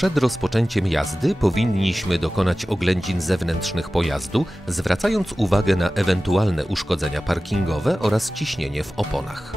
Przed rozpoczęciem jazdy powinniśmy dokonać oględzin zewnętrznych pojazdu, zwracając uwagę na ewentualne uszkodzenia parkingowe oraz ciśnienie w oponach.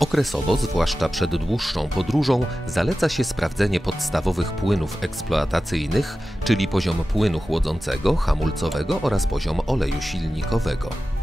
Okresowo, zwłaszcza przed dłuższą podróżą, zaleca się sprawdzenie podstawowych płynów eksploatacyjnych, czyli poziom płynu chłodzącego, hamulcowego oraz poziom oleju silnikowego.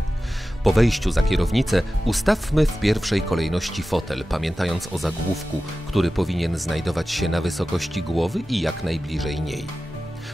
Po wejściu za kierownicę ustawmy w pierwszej kolejności fotel, pamiętając o zagłówku, który powinien znajdować się na wysokości głowy i jak najbliżej niej.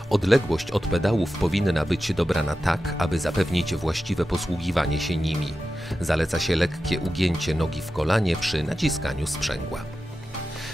Odległość od pedałów powinna być dobrana tak, aby zapewnić właściwe posługiwanie się nimi. Zaleca się lekkie ugięcie nogi w kolanie przy naciskaniu sprzęgła.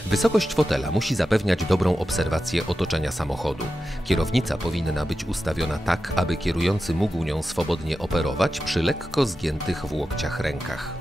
Wysokość fotela musi zapewniać dobrą obserwację otoczenia samochodu. Kierownica powinna być ustawiona tak, aby kierujący mógł nią swobodnie operować przy lekko zgiętych w łokciach rękach.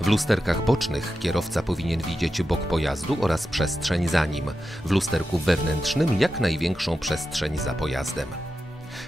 W lusterkach bocznych kierowca powinien widzieć bok pojazdu oraz przestrzeń za nim, w lusterku wewnętrznym jak największą przestrzeń za pojazdem.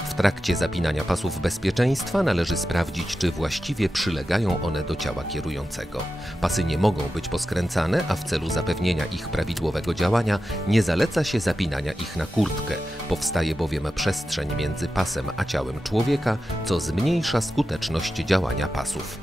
W trakcie zapinania pasów bezpieczeństwa należy sprawdzić, czy właściwie przylegają one do ciała kierującego. Pasy nie mogą być poskręcane, a w celu zapewnienia ich prawidłowego działania nie zaleca się zapinania ich na kurtkę. Powstaje bowiem przestrzeń między pasem a ciałem człowieka, co zmniejsza skuteczność działania pasów.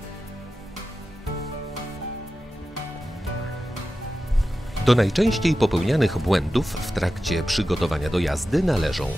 Do najczęściej popełnianych błędów w trakcie przygotowania do jazdy należą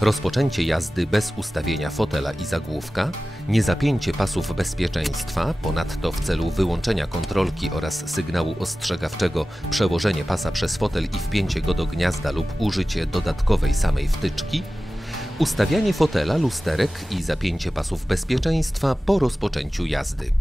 rozpoczęcie jazdy bez ustawienia fotela i zagłówka, niezapięcie pasów bezpieczeństwa, ponadto w celu wyłączenia kontrolki oraz sygnału ostrzegawczego przełożenie pasa przez fotel i wpięcie go do gniazda lub użycie dodatkowej samej wtyczki, ustawianie fotela, lusterek i zapięcie pasów bezpieczeństwa po rozpoczęciu jazdy.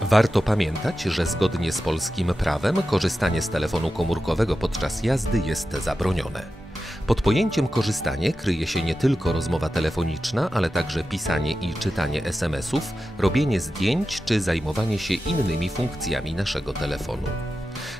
Warto pamiętać, że zgodnie z polskim prawem korzystanie z telefonu komórkowego podczas jazdy jest zabronione. Pod pojęciem korzystanie kryje się nie tylko rozmowa telefoniczna, ale także pisanie i czytanie SMS-ów, robienie zdjęć czy zajmowanie się innymi funkcjami naszego telefonu.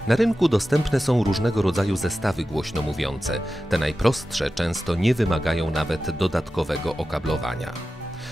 Na rynku dostępne są różnego rodzaju zestawy głośno mówiące. Te najprostsze często nie wymagają nawet dodatkowego okablowania.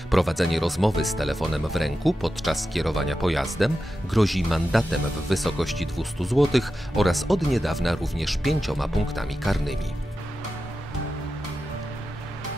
Prowadzenie rozmowy z telefonem w ręku podczas kierowania pojazdem grozi mandatem w wysokości 200 zł oraz od niedawna również pięcioma punktami karnymi.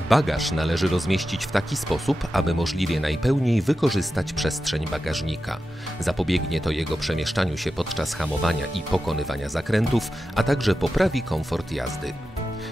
Bagaż należy rozmieścić w taki sposób, aby możliwie najpełniej wykorzystać przestrzeń bagażnika. Zapobiegnie to jego przemieszczaniu się podczas hamowania i pokonywania zakrętów, a także poprawi komfort jazdy.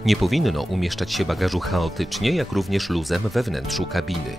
Nie powinno umieszczać się bagażu chaotycznie, jak również luzem we wnętrzu kabiny.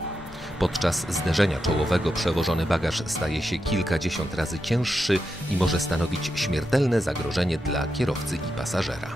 Podczas zderzenia czołowego przewożony bagaż staje się kilkadziesiąt razy cięższy i może stanowić śmiertelne zagrożenie dla kierowcy i pasażera.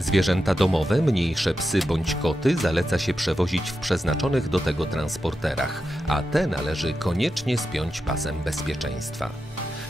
Zwierzęta domowe, mniejsze psy bądź koty zaleca się przewozić w przeznaczonych do tego transporterach, a te należy koniecznie spiąć pasem bezpieczeństwa.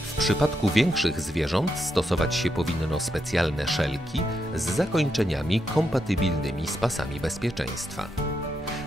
W przypadku większych zwierząt stosować się powinno specjalne szelki z zakończeniami kompatybilnymi z pasami bezpieczeństwa.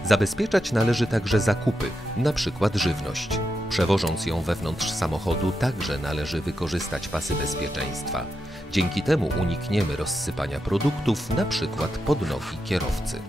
Zabezpieczać należy także zakupy, np. żywność. Przewożąc ją wewnątrz samochodu także należy wykorzystać pasy bezpieczeństwa. Dzięki temu unikniemy rozsypania produktów, np. pod nogi kierowcy.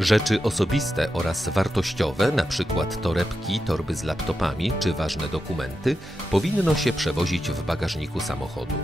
Rzeczy osobiste oraz wartościowe, np. torebki, torby z laptopami czy ważne dokumenty, powinno się przewozić w bagażniku samochodu.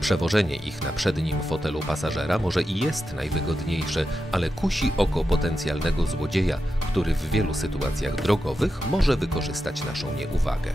Przewożenie ich na przednim fotelu pasażera może i jest najwygodniejsze, ale kusi oko potencjalnego złodzieja, który w wielu sytuacjach drogowych może wykorzystać naszą nieuwagę.